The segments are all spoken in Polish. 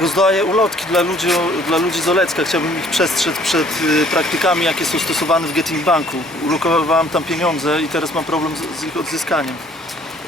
Rozdaję ulotki dla ludzi, dla ludzi z Olecka. Chciałbym ich przestrzec przed y, praktykami, jakie są stosowane w Getting Banku. Ulokowałem tam pieniądze i teraz mam problem z, z ich odzyskaniem.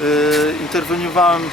Y, Interweniowałem y,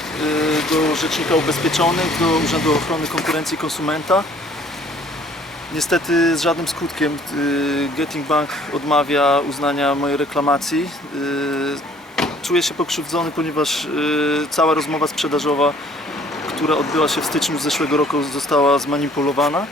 do Rzecznika Ubezpieczonych, do Urzędu Ochrony Konkurencji i Konsumenta. Niestety z żadnym skutkiem Getting Bank odmawia uznania mojej reklamacji. Czuję się pokrzywdzony, ponieważ cała rozmowa sprzedażowa, która odbyła się w styczniu zeszłego roku, została zmanipulowana.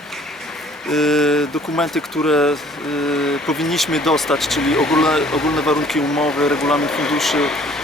Y, Dokumenty, które y, powinniśmy dostać, czyli ogólne, ogólne warunki umowy, regulamin funduszy,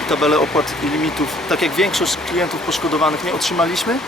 tabele opłat i limitów, tak jak większość klientów poszkodowanych nie otrzymaliśmy.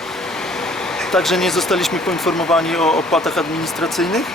Także nie zostaliśmy poinformowani o opłatach administracyjnych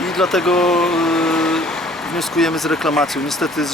i dlatego y, wnioskujemy z reklamacją. Niestety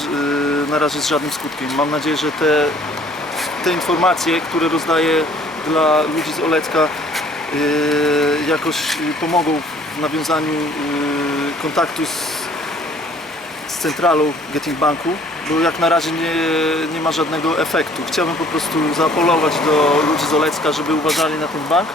na razie z żadnym skutkiem. Mam nadzieję, że te, te informacje, które rozdaję dla ludzi z Olecka y, jakoś y, pomogą w nawiązaniu y, kontaktu z, z centralą Getting Banku, bo jak na razie nie, nie ma żadnego efektu. Chciałbym po prostu zaapelować do ludzi z Olecka, żeby uważali na ten bank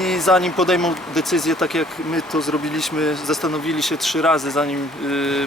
i zanim podejmą decyzję, tak jak my to zrobiliśmy, zastanowili się trzy razy, zanim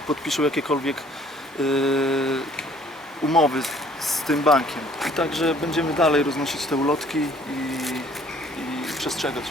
podpiszą jakiekolwiek umowy z tym bankiem. Także będziemy dalej roznosić te ulotki i, i przestrzegać.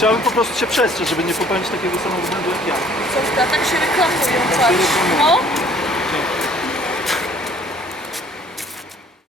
Chciałbym po prostu się przestrzec, żeby nie popełnić takiego samego błędu jak ja. Co, tak się reklamują, patrz. No,